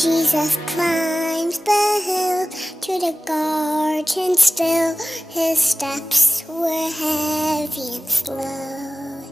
Jesus climbs the hill to the garden still. His steps were heavy and slow.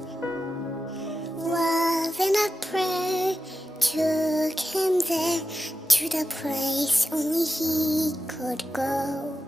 Love and a prayer took him there to the place only he could go.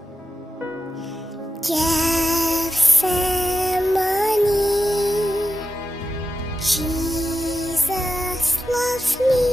Gethsemane. Jesus loves me,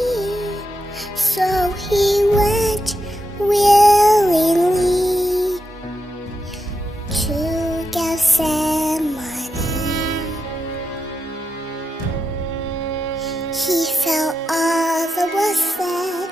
He felt all that was said,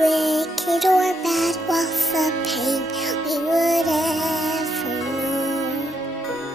wicked or bad, was the pain we would ever know.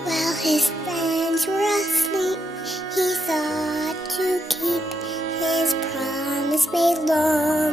While his friends were asleep, he thought to keep his promise made long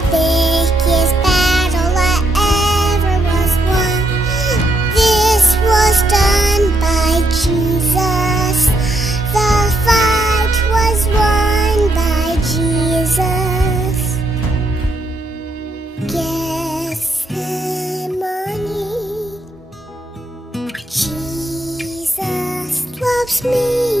loves me.